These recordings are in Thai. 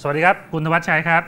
สวัสดีครับ คุณธวัชชัยครับ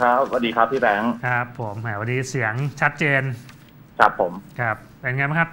ครับสวัสดีครับพี่แบงค์ครับ ผมแหมวันนี้เสียงชัดเจน ครับผมครับเป็นไงบ้างครับ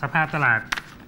สภาพตลาด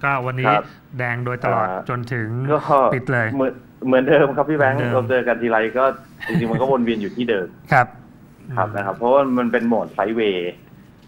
ก็วันนี้ครับแดงโดยตลอดอ่าจนถึงก็ปิดเลยเหมือนเหมือนเดิมครับพี่แบงค์เหมือนเดิมเราเจอกันทีไรก็จริงๆมันก็วนเวียนอยู่ที่เดิมครับครับนะครับเพราะว่ามันเป็นโหมดไซด์เวย์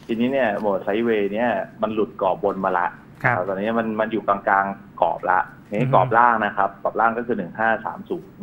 ทีนี้เนี่ยโหมดไซด์เวย์เนี่ยมันหลุดกรอบบนมาละครับตอนนี้มันมันอยู่กลางๆกรอบละอืนี่มกรอบล่างนะครับกรอบล่างก็คือหนึ่งห้าสามศูนย์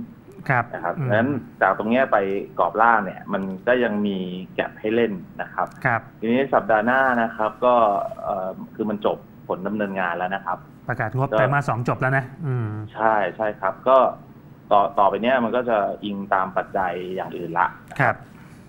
ครับนะครับอืมดังนั้นจากตรงเนี้ยไปกรอบล่างเนี่ย มันก็ยังมีแก็บให้เล่นนะครับครับทีนี้สัปดาห์หน้านะครับ ก็เอ่อคือมันจบผลดำเนินงานแล้วนะครับ ประกาศงบก็ไตรมาสสองจบแล้วนะอืมใช่ใช่ครับ ก็ต่อต่อไปเนี้ยมันก็จะอิงตามปัจจัยอย่างอื่นละครับ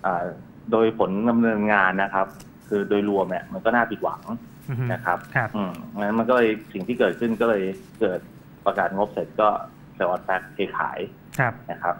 อ่าโดยผลดำเนินงานนะครับ คือโดยรวมเนี่ยมันก็น่าผิดหวังอือฮึนะครับครับอืมงั้นมันก็เลยสิ่งที่เกิดขึ้นก็เลยเกิดประกาศงบเสร็จก็เซลล์ออดแฟกเทขายครับ นะครับ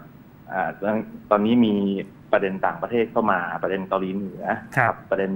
อ่าตอนตอนนี้มีประเด็นต่างประเทศเข้ามาประเด็นเกาหลีเหนือครับประเด็น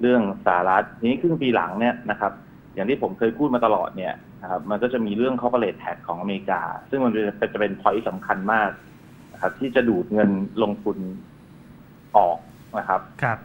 เรื่องสหรัฐทีนี้ครึ่งปีหลังเนี่ยนะครับอย่างที่ผมเคยพูดมาตลอดเนี่ยนะครับมันก็จะมีเรื่อง corporate tax ของอเมริกา ซึ่งมันเป็นจะเป็น point สำคัญมากนะครับที่จะดูดเงินลงทุนออกนะครับครับ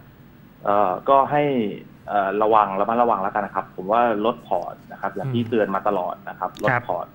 เอ่อก็ให้เอ่อระวังระมัดระวังแล้วกันนะครับ ผมว่าลดพอร์ตนะครับ อย่างที่อืมเตือนมาตลอดนะครับลดครับพอร์ต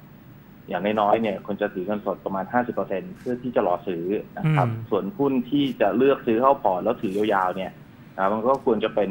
อย่างน้อยๆเนี่ยคนจะถือเงินสดประมาณ 50%เพื่อที่จะรอซื้อนะครับอืมส่วนหุ้นที่จะเลือกซื้อเข้าพอร์ตแล้วถือยาวๆเนี่ยนะมันก็ควรจะเป็น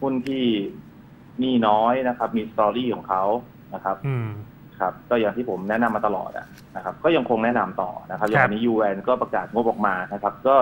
หุ้นที่หนี้น้อยนะครับ มี story ของเขานะครับอืมครับ ก็อย่างที่ผมแนะนำมาตลอดอะนะครับ ก็ยังคงแนะนำต่อนะครับ อย่างวันนี้ยูแอนก็ประกาศงบออกมานะครับ ก็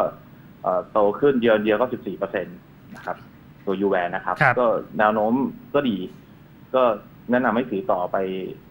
เอ่อโตขึ้นเยือนเดียวก็ 14%นะครับ ตัวยูแอนนะครับครับก็แนวโน้มก็ดี ก็ แนะนำให้ถือต่อไป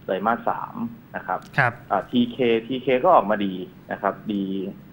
ไตรมาสสามนะครับครับอ่า TK TK ก็ออกมาดีนะครับ ดี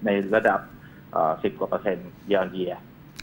ในระดับสิบกว่าเปอร์เซ็นต์เยอนเยีย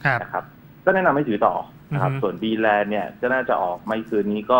ครับนะครับก็แนะนำให้ถือต่อนะครับอือฮึส่วนบีแลนเนี่ยก็น่าจะออกไม่คืนนี้ก็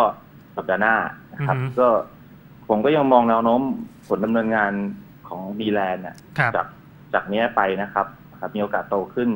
สัปดาห์หน้านะครับอือฮึก็ผมก็ยังมองแนวโน้มผลดำเนินงานของบีแลนเนี่ยครับจากจากเนี้ยไปนะครับนะครับ มีโอกาสโตขึ้น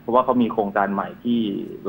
เพราะว่าเขามีโครงการใหม่ที่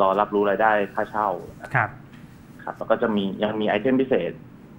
รอรับรู้รายได้ค่าเช่านะครับ ครับแล้วก็จะมียังมีไอเทมพิเศษ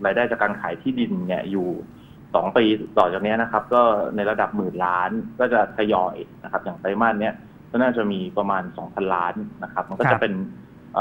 รายได้จากการขายที่ดินเนี่ยอยู่สองปีต่อจากนี้นะครับ ก็ในระดับหมื่นล้านก็จะทยอยนะครับ อย่างไตรมาสเนี้ยก็น่าจะมีประมาณสองพันล้านนะครับ มันก็จะเป็น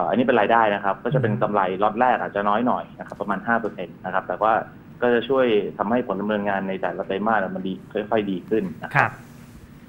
อันนี้เป็นรายได้นะครับ ก็จะเป็นกำไรล็อตแรกอาจจะน้อยหน่อยนะครับประมาณห้าเปอร์เซ็นต์นะครับ แต่ว่าก็จะช่วยทำให้ผลดำเนินงานในแต่ละไตรมาสมันดีค่อยๆดีขึ้นนะครัรับ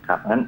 ครับงั้น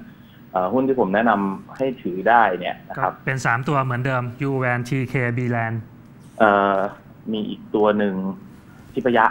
หุ้นที่ผมแนะนำให้ถือได้เนี่ยนะครับ เป็นสามตัวเหมือนเดิม u v a n TK b l a n เอ่อ มีอีกตัวหนึ่งทิพยะ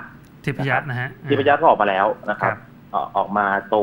ทิพยัตนะฮะทิพยะก็ออกมาแล้วนะครับครับเอ่อออกมาโต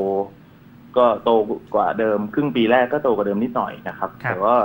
ก็โตกว่าเดิมครึ่งปีแรกก็โตกว่าเดิมนิดหน่อยนะครับครับ แต่ว่า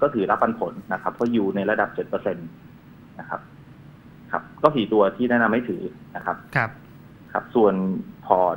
ก็ถือรับปันผลนะครับ เพราะอยู่ในระดับเจ็ดเปอร์เซ็นตนะครับ ครับ ก็สี่ตัวที่แนะนำให้ถือนะครับ ครับ ครับ ส่วนพอร์ต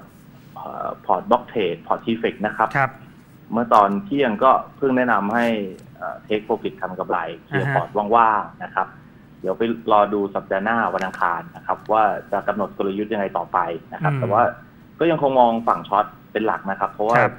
พอร์ต block trade พอร์ต TFEX นะครับครับ เมื่อตอนเที่ยงก็เพิ่งแนะนำให้ take profit ทำกำไรเคลียร์อ่าฮะพอร์ตว่างๆนะครับ เดี๋ยวไปรอดูสัปดาห์หน้าวันอังคารนะครับ ว่าจะกำหนดกลยุทธ์ยังไงต่อไปนะครับอืมแต่ว่าก็ยังคงมองฝั่ง short เป็นหลักนะครับ เพราะว่าครับ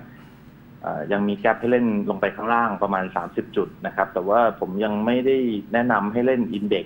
เอ่อยังมี gap ให้เล่นลงไปข้างล่างประมาณ 30 จุดนะครับ แต่ว่าผมยังไม่ได้แนะนำให้เล่น index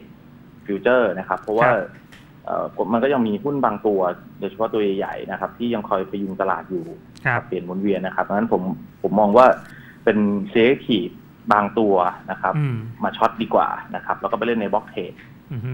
futures นะครับ เพราะว่าครับเอ่อมันก็ยังมีหุ้นบางตัว โดยเฉพาะตัวใหญ่ๆนะครับ ที่ยังคอยพยุงตลาดอยู่ครับเปลี่ยนหมุนเวียนนะครับดังนั้นผมผมมองว่าเป็น selective บางตัวนะครับอืมมา short ดีกว่านะครับ แล้วก็ไปเล่นใน block trade อือฮึ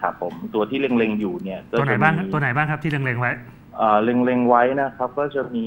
ครับผมตัวที่เล็งๆอยู่เนี่ยก็ตัวไหนจะบ้างมีตัวไหนบ้างครับที่เล็งๆไว้เอ่อเล็งๆไว้นะครับ ก็จะมี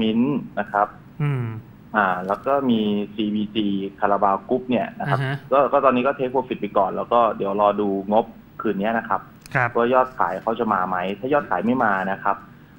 มินนะครับ อืมอ่า แล้วก็มี CBG คาราบาวกรุ๊ปเนี่ยนะครับอ่าฮะก็ก็ตอนนี้ก็ take profit ไปก่อน แล้วก็เดี๋ยวรอดูงบคืนนี้นะครับครับว่ายอดขายเขาจะมาไหม ถ้ายอดขายไม่มานะครับ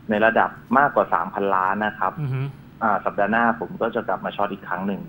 ในระดับมากกว่า3,000ล้านนะครับอือฮึอ่า สัปดาห์หน้าผมก็จะกลับมา short อีกครั้งหนึ่ง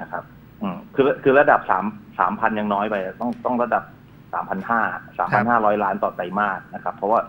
นะครับ อืมคือคือระดับสามสามพันยังน้อยไป ต้องต้องระดับสามพันห้าสามพันห้าร้อยล้านต่อไตรมาสนะครับ เพราะว่า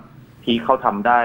ที่เขาทำได้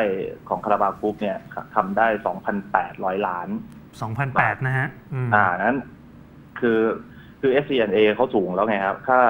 ของคาราบาวกรุ๊ปเนี่ยทำได้สองพันแปดร้อยล้าน2008นะฮะอืมอ่านั้น คือคือ s c n a เขาสูงแล้วไงครับ ค่า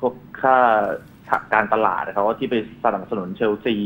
พวกค่าการตลาดนะครับว่าที่ไปสนับสนุนเชลซี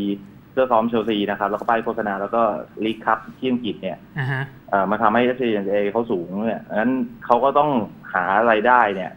เสื้อซ้อมเชลซีนะครับ แล้วก็ป้ายโฆษณาแล้วก็ลีกคัพที่อังกฤษเนี่ยอ่าฮะเอ่อมาทำให้ s c n a เขาสูงเนี่ยงั้นเขาก็ต้องหาไรายได้เนี่ย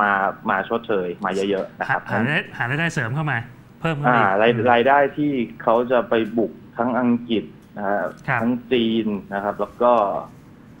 มามาชดเชยมาเยอะๆนะคหารับหาได้หารายได้เสริมเข้ามา เพิ่มเข้าอ่ามาอีกรายรายได้ที่เขาจะไปบุกทั้งอังกฤษนะครับครับทั้งจีนนะครับ แล้วก็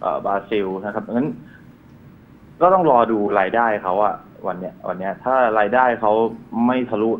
เอ่อบราซิลนะครับงั้น ก็ต้องรอดูรายได้เขาอะวันเนี้ย วันเนี้ย ถ้ารายได้เขาไม่ทะลุ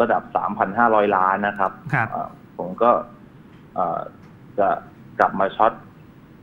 ระดับ 3,500 ล้านนะครับครับเอ่อผมก็เอ่อจะกลับมา short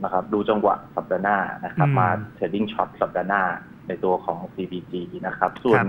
นะครับ ดูจังหวะสัปดาห์หน้านะครับอืมมา trading short สัปดาห์หน้าในตัวของ CBG นะครับ ส่วนครันบ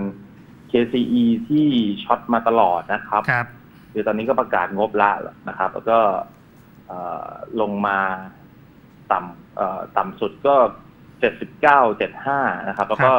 KCE ที่ short มาตลอดนะครับครับคือตอนนี้ก็ประกาศงบละนะครับ แล้วก็เอ่อลงมาต่ำเอ่อต่ำสุดก็ 79 75 นะครับ แล้วก็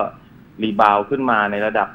rebound ขึ้นมาในระดับ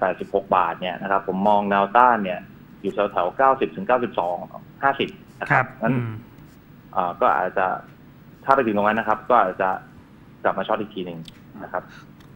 86 บาทเนี่ยนะครับผมมองแนวต้านเนี่ย อยู่แถวแถวๆ90 ถึง 92 50 นะคครับงั้นอืมเอ่อก็อาจจะถ้าไปถึงตรงนั้นนะครับ ก็อาจจะกลับมา short อีกทีหนึ่งนะครับ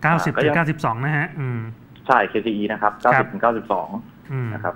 เก้าสิบถึงเก้าสิบสอง ก็ยังนะฮะอืมใช่ KCE นะครับครับ90 ถึง 92อืมนะครับ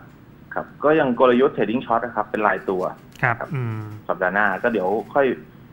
ครับ ก็ยังกลยุทธ์ trading short นะครับ เป็นรายตัวครับครับอืมสัปดาห์หน้าก็เดี๋ยวค่อย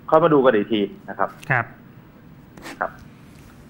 ค่อยมาดูกันอีกทีนะครับครับครับ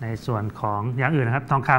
ในส่วนของอย่างอื่นนะครับ ทองค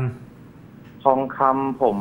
ำทองคำผม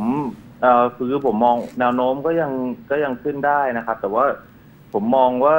เอ่อคือผมมองแนวโน้มก็ยังก็ยังขึ้นได้นะครับ แต่ว่าผมมองว่า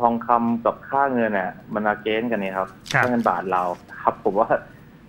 ทองคำกับค่าเงินเนี่ยมัน against กันเนี่ยครับครับค่าเงินบาทเราครับ ผมว่า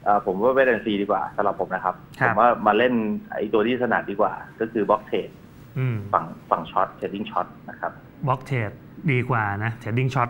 เอ่อผมว่า wait and see ดีกว่าสำหรับผมนะครับครับ ผมว่ามาเล่นไอ้ตัวที่ถนัดดีกว่า ก็คือ block trade อืมฝั่งฝั่ง short trading short นะครับblock trade ดีกว่านะ trading short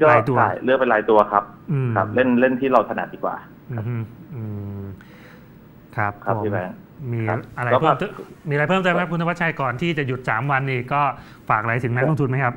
ก็รายตัวใช่เลือกเป็นรายตัวครับอืมครับ เล่นเล่นที่เราถนัดดีกว่า อืมอืมครับครับผมพี่แบงค์มีครับอะไรแล้วเพิ่มก็เติมมีอะไรเพิ่มเติมไหมครับคุณธวัชชัยก่อนที่จะหยุดสามวันนี้ก็ฝากอะไรถึงนักลงทุนไหมครับ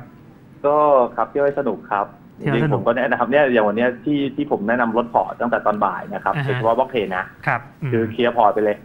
ก็ครับเที่ยวให้สนุกครับเที่ยวจให้ริงสนุกๆผมก็แนะนำเนี่ยอย่างวันเนี้ยที่ที่ผมแนะนำลดพอร์ตตั้งแต่ตอนบ่ายนะครับอ่าฮะโดยเฉพาะ block trade นะครับคือเคลียร์พอร์ตไปเลย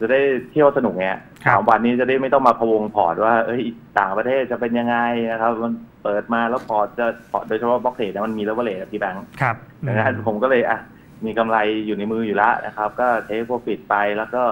จะได้เที่ยวสนุกไงครับสามวันนี้จะได้ไม่ต้องมาพะวงพอร์ตว่าเอ้ยต่างประเทศจะเป็นยังไงนะครับ มันเปิดมาแล้วพอร์ตจะพอร์ตโดยเฉพาะ block trade นะมันมี leverage พี่แบงค์ครับดังนั้นผมก็เลยอะ มีกำไรอยู่ในมืออยู่แล้วนะครับ ก็ take profit ไปแล้วก็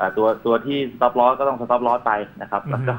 อ่าตัวตัวที่ stop loss ก็ต้อง stop loss ไปนะครับ แล้วก็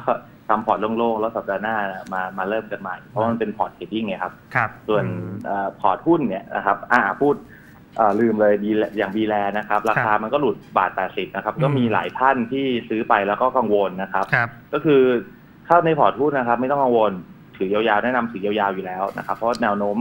ทำพอร์ตโล่งๆ แล้วสัปดาห์หน้ามามาเริ่มกันใหม่ เพราะมันเป็นพอร์ต trading ไงครับครับ ส่วนอืมเอ่อพอร์ตหุ้นเนี่ยนะครับ อ่าพูดเอ่อลืมเลยดีอย่างบีแลนะครับ ราคามันก็หลุดบาท80นะครับ ก็อืมมีหลายท่านที่ซื้อไปแล้วก็กังวลนะครับครับก็คือถ้าในพอร์ตหุ้นนะครับ ไม่ต้องกังวลถือยาวๆแนะนำถือยาวๆอยู่แล้วนะครับ เพราะว่าแนวโน้ม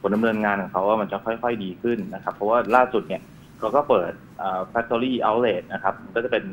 ผลดำเนินงานของเขาว่ามันจะค่อย ๆ ดีขึ้นนะครับ เพราะว่าล่าสุดเนี่ยเขาก็เปิดเอ่อ factory outlet นะครับมันก็จะเป็น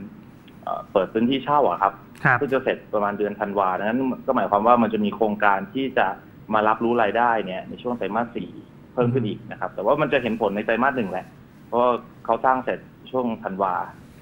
เอ่อเปิดพื้นที่เช่าอะครับครับซึ่งจะเสร็จประมาณเดือนธันวาดังนั้นก็หมายความว่ามันจะมีโครงการที่จะมารับรู้รายได้เนี่ยในช่วงไตรมาสสี่เพิ่มขึ้นอีกนะครับ แต่ว่ามันจะเห็นผลในไตรมาสหนึ่งแหละ เพราะว่าเขาสร้างเสร็จช่วงธันวา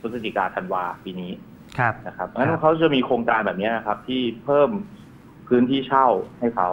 พฤศจิกาธันวาปีนี้ครับนะครับงั้นเขาจะมีโครงการแบบนี้นะครับ ที่เพิ่มพื้นที่เช่าให้เขา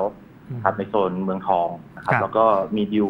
ครับในโซนเมืองทองนะครับครับแล้วก็มีดิว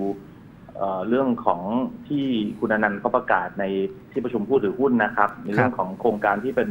เอ่อเรื่องของที่คุณอนันต์เขาประกาศในที่ประชุมผู้ถือหุ้นนะครับในเรื่องของโครงการที่เป็น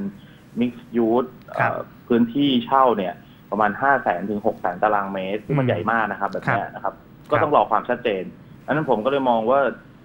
mixed use เอ่อพื้นที่เช่าเนี่ย ประมาณ5 0 0แสนถึง6 0แสนตารางเมตรซึ่งมันใหญ่มากนะครับ แบบเนี้ยนะครับ ก็ต้องรอความชัดเจนอันนั้นผมก็เลยมองว่า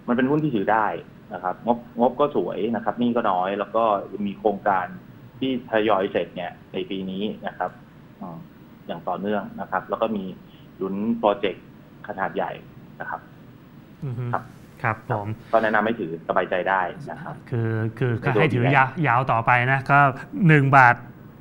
มันเป็นหุ้นที่ถือได้นะครับ งบงบก็สวยนะครับหนี่ก็น้อยแล้วก็มีโครงการที่ทยอยเสร็จเนี่ยในปีนี้นะครับอืมอย่างต่อเนื่องนะครับ แล้วก็มี ลุ้นโปรเจกต์ขนาดใหญ่นะครับอือฮึครับครับผมก็แนะนำให้ถือสบายใจได้นะครับคือคือก็ในตัวให้ถือดีแหละยาวยาวต่อไปนะก็หนึ่งบาท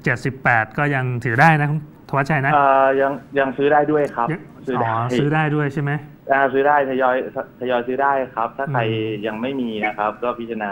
เจ็ดสิบแปดก็ยังถือได้นะคุณธวัชชัยนะเอ่อยังยังซื้อได้ด้วยครับยังซื้ออ๋ได้อซื้อได้ด้วยใช่ไหมอ่าซื้อได้ทยอยทยอยซื้อได้ครับ ถ้าใครอืมยังไม่มีนะครับ ก็พิจารณา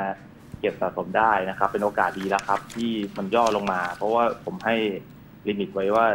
เก็บสะสมได้นะครับ เป็นโอกาสดีแล้วครับ ที่มันย่อลงมา เพราะว่าผมให้ ลิมิตไว้ว่า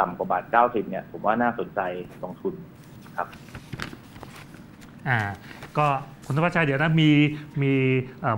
ต่ำกว่าบาท90เนี่ย ผมว่าน่าสนใจลงทุนครับ อ่า ก็คุณธวัชชัยเดี๋ยวนะมีมี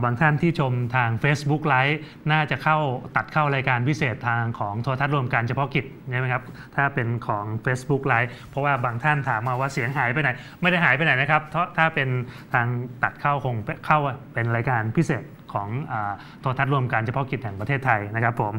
บางท่านที่ชมทาง Facebook ไลฟ์น่าจะเข้าตัดเข้ารายการพิเศษทางของโทรทัศน์รวมการเฉพาะกิจใช่ไหมครับ ถ้าเป็นของ Facebook ไลฟ์เพราะว่าบางท่านถามมาว่าเสียงหายไปไหน ไม่ได้หายไปไหนนะครับเพราถ้าเป็นทางตัดเข้าคงเข้าเป็นรายการพิเศษ ของอาโทรทัศน์รวมการเฉพาะกิจแห่งประเทศไทยนะครับผม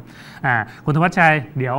อ่าคุณธวัชชัยเดี๋ยว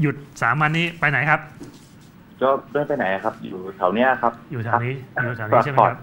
หยุดสามวันนี้ไปไหนครับก็ไม่ไปไหนครับ อยู่แถวเนี้ยครับ อยู่แถวนี้อยู่แถวนี้ใช่ไหมครับ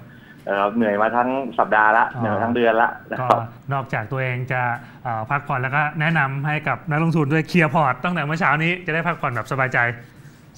เอ่อเหนื่อยมาทั้งสัปดาห์ละอ๋อเหนื่อยมาทั้งเดือนละนะก็ครับนอกจากตัวเองจะเอ่อพักผ่อนแล้วก็แนะนำให้กับนักลงทุนด้วยเคลียร์พอร์ตตั้งแต่เมื่อเช้านี้จะได้พักผ่อนแบบสบายใจ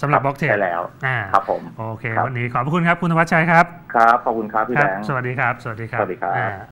สำหรับ block trade ใช่แล้วอ่าครับผมโอเคครับวันนี้ขอบพระคุณครับคุณธวัชชัยครับ ครับ ขอบคุณครับพี่แบงค์ครับสวัสดีครับ สวัสดีครับสวัสดีครับอ่า